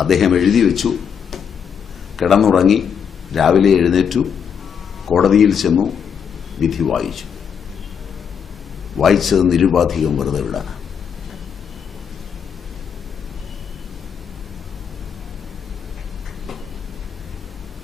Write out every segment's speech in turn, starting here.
അദ്ദേഹം എഴുതി വെച്ചു. കിടന്നുറങ്ങി രാവിലെ എഴുന്നേറ്റു. കോടതിയിൽ ചെന്നു വിധി വായിച്ചു. വായിച്ചത് നിരുപാധികം വെറുതെ വിടാൻ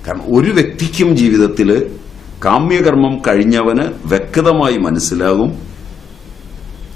കാരണം ഒരു വ്യക്തിക്കും ജീവിതത്തിൽ കാമ്യകർമ്മം കഴിഞ്ഞവന് വ്യക്തമായി മനസ്സിലാകും.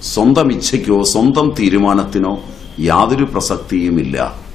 സ്വന്തം ഇച്ഛയ്ക്കോ സ്വന്തം തീരുമാനത്തിനോ യാതൊരു പ്രസക്തിയുമില്ല.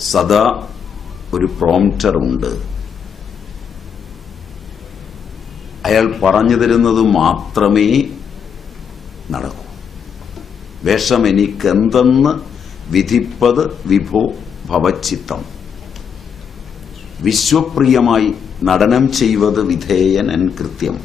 സദാ ഒരു പ്രോംപ്റ്റർ ഉണ്ട്. അയാൾ പറഞ്ഞു തരുന്നത് മാത്രമേ നടക്കൂ. വേഷം എനിക്കെന്തെന്ന് വിധിപ്പത് വിഭോ ഭവച്ചിത്തം. വിശ്വപ്രിയമായി നടനം ചെയ്വത് വിധേയനൻ കൃത്യം.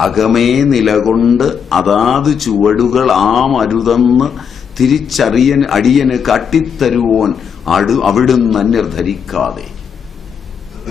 അകമേ നിലകൊണ്ട് അതാത് ചുവടുകൾ ആ മരുതെന്ന് തിരിച്ചറിയൻ അടിയന് കാട്ടിത്തരുവോൻ അടു അവിടുന്ന് ധരിക്കാതെ.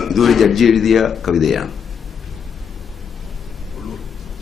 ഇതൊരു ജഡ്ജി എഴുതിയ കവിതയാണ്.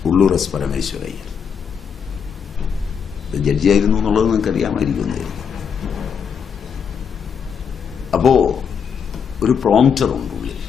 ഉള്ളൂർ എസ് പരമേശ്വരയ്യർ ജഡ്ജിയായിരുന്നു എന്നുള്ളത് നിങ്ങൾക്ക് അറിയാമായിരിക്കും അപ്പോ ഒരു പ്രോംപ്റ്റർ ഉണ്ട് ഉള്ളിൽ.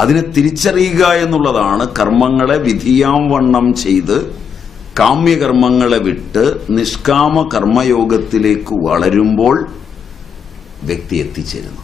അതിനെ തിരിച്ചറിയുക എന്നുള്ളതാണ് കർമ്മങ്ങളെ വിധിയാം വണ്ണം ചെയ്ത് കാമ്യകർമ്മങ്ങളെ വിട്ട് നിഷ്കാമ കർമ്മയോഗത്തിലേക്ക് വളരുമ്പോൾ വ്യക്തി എത്തിച്ചേരുന്നത്.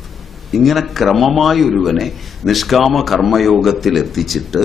ഇങ്ങനെ ക്രമമായി ഒരുവനെ നിഷ്കാമ കർമ്മയോഗത്തിൽ എത്തിച്ചിട്ട്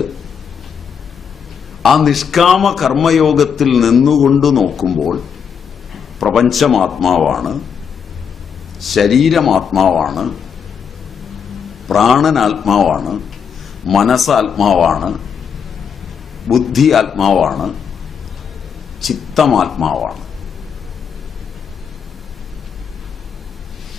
ആ നിഷ്കാമ കർമ്മയോഗത്തിൽ നിന്നുകൊണ്ട് നോക്കുമ്പോൾ പ്രപഞ്ചമാത്മാവാണ് ശരീരമാത്മാവാണ് പ്രാണനാത്മാവാണ് മനസ്സാത്മാവാണ് ബുദ്ധി ആത്മാവാണ് ചിത്തമാത്മാവാണ്.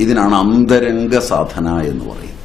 ഇതിനാണ് അന്തരംഗ സാധന എന്ന് പറയുന്നത്.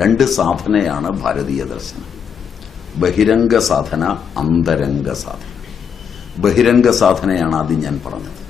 രണ്ട് സാധനയാണ് ഭാരതീയ ദർശനം. ബഹിരംഗ സാധന അന്തരംഗ സാധന. ബഹിരംഗ സാധനയാണ് ആദ്യം ഞാൻ പറഞ്ഞത്.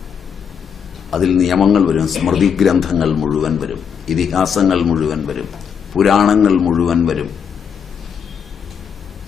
അതിൽ നിയമങ്ങൾ വരും സ്മൃതി ഗ്രന്ഥങ്ങൾ മുഴുവൻ വരും ഇതിഹാസങ്ങൾ മുഴുവൻ വരും പുരാണങ്ങൾ മുഴുവൻ വരും.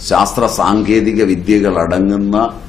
ശാസ്ത്ര സാങ്കേതിക വിദ്യകൾ അടങ്ങുന്ന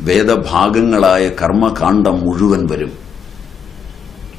വേദഭാഗങ്ങളായ കർമ്മകാന്ഡം മുഴുവൻ വരും.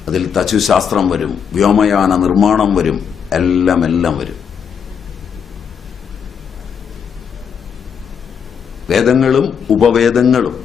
അതിൽ തച്ചുശാസ്ത്രം വരും വ്യോമയാന നിർമ്മാണം വരും എല്ലാം എല്ലാം വരും. വേദങ്ങളും ഉപവേദങ്ങളും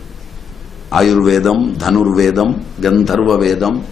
ആയുർവേദം ധനുർവേദം ഗന്ധർവവേദം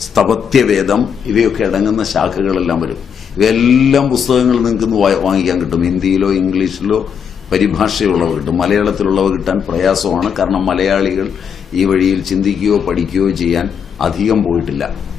സ്ഥപത്യവേദം ഇവയൊക്കെ അടങ്ങുന്ന ശാഖകളെല്ലാം വരും. ഇവയെല്ലാം പുസ്തകങ്ങൾ നിങ്ങൾക്ക് വാങ്ങിക്കാൻ കിട്ടും. ഹിന്ദിയിലോ ഇംഗ്ലീഷിലോ പരിഭാഷയുള്ളവ കിട്ടും. മലയാളത്തിലുള്ളവ കിട്ടാൻ പ്രയാസമാണ്. കാരണം മലയാളികൾ ഈ വഴിയിൽ ചിന്തിക്കുകയോ പഠിക്കുകയോ ചെയ്യാൻ അധികം പോയിട്ടില്ല.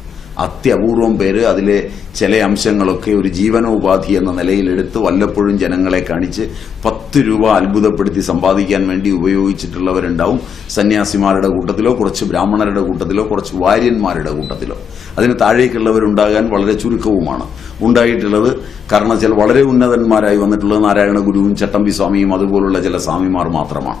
അത്യപൂർവം പേര് അതിലെ ചില അംശങ്ങളൊക്കെ ഒരു ജീവനോപാധി എന്ന നിലയിൽ എടുത്ത് വല്ലപ്പോഴും ജനങ്ങളെ കാണിച്ച് പത്ത് രൂപ അത്ഭുതപ്പെടുത്തി സമ്പാദിക്കാൻ വേണ്ടി ഉപയോഗിച്ചിട്ടുള്ളവരുണ്ടാവും. സന്യാസിമാരുടെ കൂട്ടത്തിലോ കുറച്ച് ബ്രാഹ്മണരുടെ കൂട്ടത്തിലോ കുറച്ച് വാര്യന്മാരുടെ കൂട്ടത്തിലോ. അതിന് താഴേക്കുള്ളവരുണ്ടാകാൻ വളരെ ചുരുക്കവുമാണ്. ഉണ്ടായിട്ടുള്ളത് കാരണം ചില വളരെ ഉന്നതന്മാരായി വന്നിട്ടുള്ളത് നാരായണ ഗുരുവും ചട്ടമ്പി സ്വാമിയും അതുപോലുള്ള ചില സ്വാമിമാർ മാത്രമാണ്.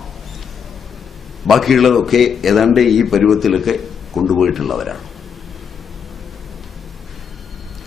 ബാക്കിയുള്ളതൊക്കെ ഏതാണ്ട് ഈ പരുവത്തിലൊക്കെ കൊണ്ടുപോയിട്ടുള്ളവരാണ്.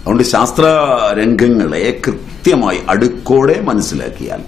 അതുകൊണ്ട് ശാസ്ത്ര രംഗങ്ങളെ കൃത്യമായി അടുക്കോടെ മനസ്സിലാക്കിയാൽ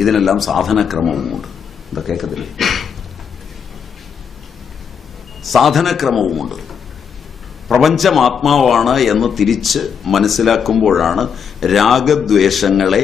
ഇതിനെല്ലാം സാധനക്രമവുമുണ്ട്. എന്താ കേൾക്കത്തില്ലേ സാധനക്രമവുമുണ്ട്. പ്രപഞ്ചം ആത്മാവാണ് എന്ന് തിരിച്ച് മനസ്സിലാക്കുമ്പോഴാണ് രാഗദ്വേഷങ്ങളെ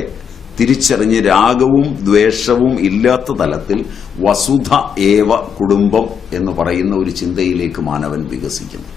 തിരിച്ചറിഞ്ഞ് രാഗവും ദ്വേഷവും ഇല്ലാത്ത തലത്തിൽ വസുധ ഏവ കുടുംബം എന്ന് പറയുന്ന ഒരു ചിന്തയിലേക്ക് മാനവൻ വികസിക്കുന്നു.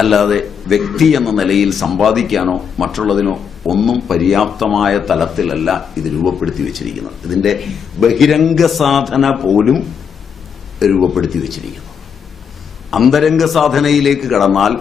അല്ലാതെ വ്യക്തി എന്ന നിലയിൽ സമ്പാദിക്കാനോ മറ്റുള്ളതിനോ ഒന്നും പര്യാപ്തമായ തലത്തിലല്ല ഇത് രൂപപ്പെടുത്തി വെച്ചിരിക്കുന്നത്. ഇതിന്റെ ബഹിരംഗ സാധന പോലും രൂപപ്പെടുത്തി വെച്ചിരിക്കുന്നു. അന്തരംഗ സാധനയിലേക്ക് കടന്നാൽ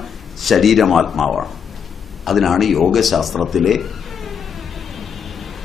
ശരീരമാത്മാവാണ്. അതിനാണ് യോഗശാസ്ത്രത്തിലെ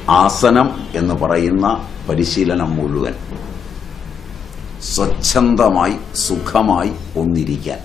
ആസനം എന്ന് പറയുന്ന പരിശീലനം മുഴുവൻ. സ്വച്ഛന്തമായി സുഖമായി ഒന്നിരിക്കാൻ.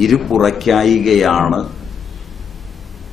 ഇരുപ്പുറയ്ക്കായികയാണ്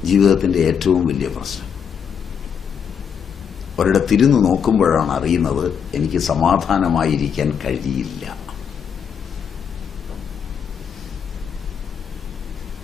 ജീവിതത്തിന്റെ ഏറ്റവും വലിയ പ്രശ്നം. ഒരിടത്തിരുന്ന് നോക്കുമ്പോഴാണ് അറിയുന്നത് എനിക്ക് സമാധാനമായിരിക്കാൻ കഴിയില്ല.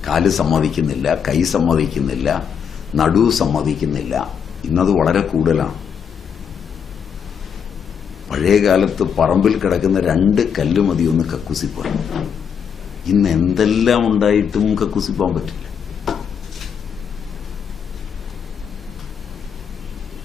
കാൽ സമ്മതിക്കുന്നില്ല കൈ സമ്മതിക്കുന്നില്ല നടു സമ്മതിക്കുന്നില്ല. ഇന്നത് വളരെ കൂടുതലാണ്. പഴയ കാലത്ത് പറമ്പിൽ കിടക്കുന്ന രണ്ട് കല്ല് മതി ഒന്ന് കക്കുസിപ്പോൻ. ഇന്ന് എന്തെല്ലാം ഉണ്ടായിട്ടും കക്കൂസി പോകാൻ പറ്റില്ല.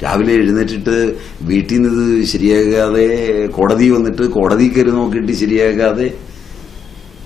രാവിലെ എഴുന്നേറ്റിട്ട് വീട്ടിൽ നിന്ന് ശരിയാകാതെ കോടതി വന്നിട്ട് കോടതി കയറി നോക്കിയിട്ട് ശരിയാകാതെ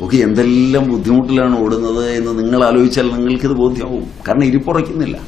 ഒക്കെ എന്തെല്ലാം ബുദ്ധിമുട്ടിലാണ് ഓടുന്നത് എന്ന് നിങ്ങൾ ആലോചിച്ചാൽ നിങ്ങൾക്കിത് ബോധ്യമാവും. കാരണം ഇരിപ്പുറയ്ക്കുന്നില്ല.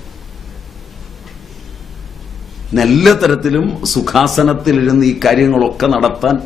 നല്ല എല്ലാ തരത്തിലും സുഖാസനത്തിലിരുന്ന് ഈ കാര്യങ്ങളൊക്കെ നടത്താൻ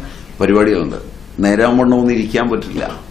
പരിപാടികളുണ്ട്. നേരാവണ്ണമൊന്നും ഇരിക്കാൻ പറ്റില്ല.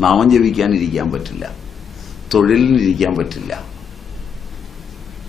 നാമം ജപിക്കാനിരിക്കാൻ പറ്റില്ല. തൊഴിലിനിരിക്കാൻ പറ്റില്ല.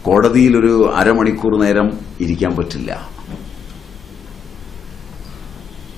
കോടതിയിൽ ഒരു അരമണിക്കൂർ നേരം ഇരിക്കാൻ പറ്റില്ല.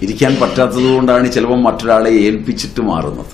ഇരിക്കാൻ പറ്റാത്തത് കൊണ്ടാണ് ചിലപ്പോൾ മറ്റൊരാളെ ഏൽപ്പിച്ചിട്ട് മാറുന്നത്.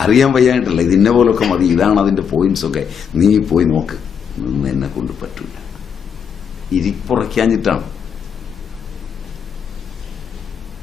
അറിയാൻ വയ്യായിട്ടല്ല ഇത് ഇന്ന പോലൊക്കെ മതി ഇതാണ് അതിന്റെ പോയിന്റ്സ് ഒക്കെ. നീ പോയി നോക്ക്. നിന്ന് എന്നെ കൊണ്ട് പറ്റില്ല ഇരിപ്പുറയ്ക്കാഞ്ഞിട്ടാണ്.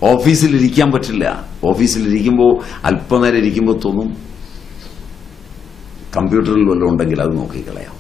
ഓഫീസിൽ ഇരിക്കാൻ പറ്റില്ല. ഓഫീസിൽ ഇരിക്കുമ്പോൾ അല്പനേരം ഇരിക്കുമ്പോൾ തോന്നും. കമ്പ്യൂട്ടറിൽ വല്ലതും ഉണ്ടെങ്കിൽ അത് നോക്കിക്കളയാം.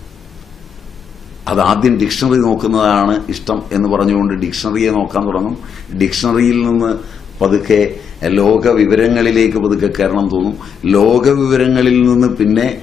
അത് ആദ്യം ഡിക്ഷണറി നോക്കുന്നതാണ് ഇഷ്ടം എന്ന് പറഞ്ഞുകൊണ്ട് ഡിക്ഷണറിയെ നോക്കാൻ തുടങ്ങും. ഡിക്ഷണറിയിൽ നിന്ന് പതുക്കെ ലോക വിവരങ്ങളിലേക്ക് പതുക്കെ കയറണം തോന്നും. ലോക വിവരങ്ങളിൽ നിന്ന് പിന്നെ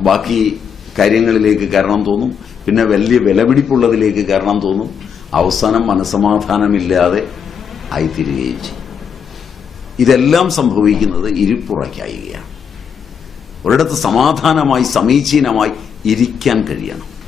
ബാക്കി കാര്യങ്ങളിലേക്ക് കയറണം തോന്നും. പിന്നെ വലിയ വിലപിടിപ്പുള്ളതിലേക്ക് കയറണം തോന്നും. അവസാനം മനസമാധാനമില്ലാതെ ആയിത്തീരുകയും ചെയ്യും. ഇതെല്ലാം സംഭവിക്കുന്നത് ഇരിപ്പുറയ്ക്കായികയാണ്. ഒരിടത്ത് സമാധാനമായി സമീചീനമായി ഇരിക്കാൻ കഴിയണം.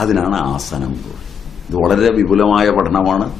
അതിനാണ് ആസനം. ഇത് വളരെ വിപുലമായ പഠനമാണ്.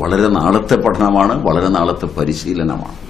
വളരെ നാളത്തെ പഠനമാണ്. വളരെ നാളത്തെ പരിശീലനമാണ്.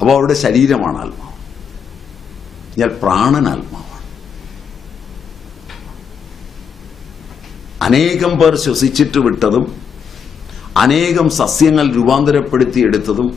അപ്പോൾ അവരുടെ ശരീരമാണ് ആത്മാവ്. ഞാൻ പ്രാണൻ അനേകം പേർ ശ്വസിച്ചിട്ട് വിട്ടതും അനേകം സസ്യങ്ങൾ രൂപാന്തരപ്പെടുത്തിയെടുത്തതും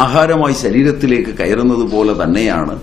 ആഹാരമായി ശരീരത്തിലേക്ക് കയറുന്നത് പോലെ തന്നെയാണ്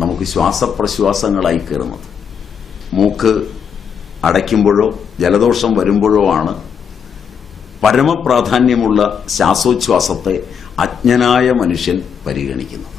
നമുക്ക് ശ്വാസപ്രശ്വാസങ്ങളായി കയറുന്നത്. മൂക്ക് അടയ്ക്കുമ്പോഴോ ജലദോഷം വരുമ്പോഴോ ആണ് പരമപ്രാധാന്യമുള്ള ശ്വാസോച്ഛ്വാസത്തെ അജ്ഞനായ മനുഷ്യൻ പരിഗണിക്കുന്നത്.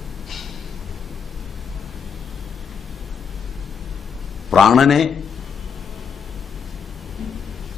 പ്രാണനെ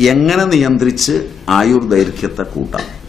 എങ്ങനെ നിയന്ത്രിച്ച് ആയുർ ദൈർഘ്യത്തെ കൂട്ടാം?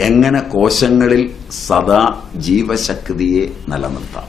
എങ്ങനെ കോശങ്ങളിൽ സദാ ജീവശക്തിയെ നിലനിർത്താം?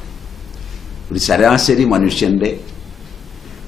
ഒരു ശരാശരി മനുഷ്യന്റെ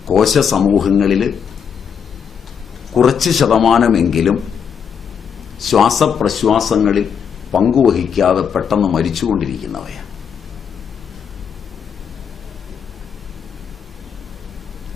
കോശ സമൂഹങ്ങളിൽ കുറച്ച് ശതമാനമെങ്കിലും ശ്വാസപ്രശ്വാസങ്ങളിൽ പങ്കുവഹിക്കാതെ പെട്ടെന്ന് മരിച്ചുകൊണ്ടിരിക്കുന്നവയാണ്.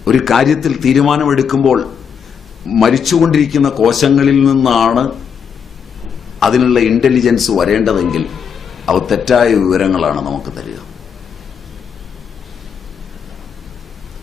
ഒരു കാര്യത്തിൽ തീരുമാനമെടുക്കുമ്പോൾ മരിച്ചുകൊണ്ടിരിക്കുന്ന കോശങ്ങളിൽ നിന്നാണ് അതിനുള്ള ഇന്റലിജൻസ് വരേണ്ടതെങ്കിൽ അവ തെറ്റായ വിവരങ്ങളാണ് നമുക്ക് തരിക.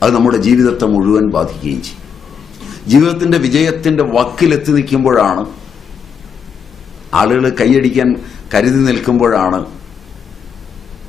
അത് നമ്മുടെ ജീവിതത്തെ മുഴുവൻ ബാധിക്കുകയും ചെയ്യും. ജീവിതത്തിന്റെ വിജയത്തിന്റെ വക്കിലെത്തി നിൽക്കുമ്പോഴാണ് ആളുകൾ കൈയടിക്കാൻ കരുതി നിൽക്കുമ്പോഴാണ്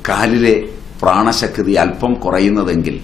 കാലിലെ പ്രാണശക്തി അല്പം കുറയുന്നതെങ്കിൽ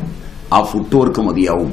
ആ ഫുട് വർക്ക് മതിയാവും.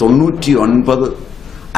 തൊണ്ണൂറ്റി ഒൻപത്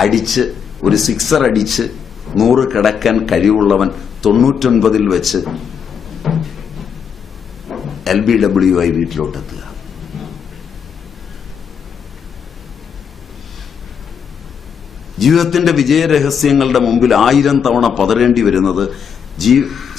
അടിച്ച് ഒരു സിക്സർ അടിച്ച് നൂറ് കിടക്കാൻ കഴിവുള്ളവൻ തൊണ്ണൂറ്റൊൻപതിൽ വെച്ച് എൽ ബി ഡബ്ല്യു ആയി വീട്ടിലോട്ടെത്തുക. ജീവിതത്തിന്റെ വിജയരഹസ്യങ്ങളുടെ മുമ്പിൽ ആയിരം തവണ പതറേണ്ടി വരുന്നത് ജീ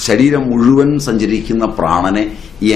ശരീരം മുഴുവൻ സഞ്ചരിക്കുന്ന പ്രാണനെ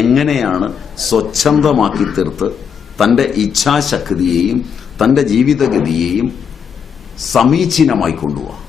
എങ്ങനെയാണ് സ്വച്ഛന്തമാക്കി തീർത്ത് തന്റെ ഇച്ഛാശക്തിയെയും തന്റെ ജീവിതഗതിയെയും സമീചീനമായി കൊണ്ടുപോവാം.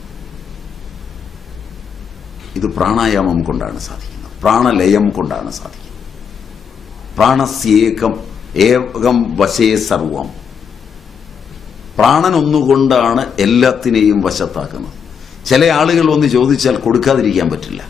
ഇത് പ്രാണായാമം കൊണ്ടാണ് സാധിക്കുന്നത്. പ്രാണലയം കൊണ്ടാണ് സാധിക്കുന്നത്. പ്രാണസ്യേകം ഏകം വശേ സർവം. പ്രാണൻ ഒന്നുകൊണ്ടാണ് എല്ലാത്തിനെയും വശത്താക്കുന്നത്. ചില ആളുകൾ ഒന്ന് ചോദിച്ചാൽ കൊടുക്കാതിരിക്കാൻ പറ്റില്ല.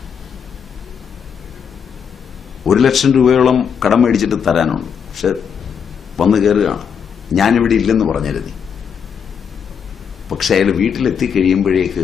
ഒരു ലക്ഷം രൂപയോളം കടം മേടിച്ചിട്ട് തരാനുണ്ട്. പക്ഷെ വന്നു കയറുകയാണ് ഞാനിവിടെ ഇല്ലെന്ന് പറഞ്ഞിരുന്നു പക്ഷെ അയാൾ വീട്ടിലെത്തി കഴിയുമ്പോഴേക്ക്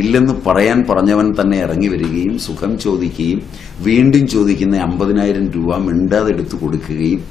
ഇല്ലെന്ന് പറയാൻ പറഞ്ഞവൻ തന്നെ ഇറങ്ങി വരികയും സുഖം ചോദിക്കുകയും വീണ്ടും ചോദിക്കുന്ന അമ്പതിനായിരം രൂപ മിണ്ടാതെ എടുത്തു കൊടുക്കുകയും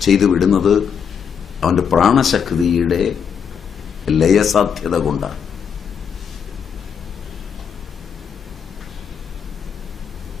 ചെയ്തു വിടുന്നത് അവന്റെ പ്രാണശക്തിയുടെ ലയസാധ്യത കൊണ്ടാണ്.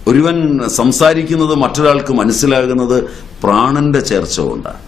ഒരുവൻ സംസാരിക്കുന്നത് മറ്റൊരാൾക്ക് മനസ്സിലാകുന്നത് പ്രാണന്റെ ചേർച്ച കൊണ്ടാണ്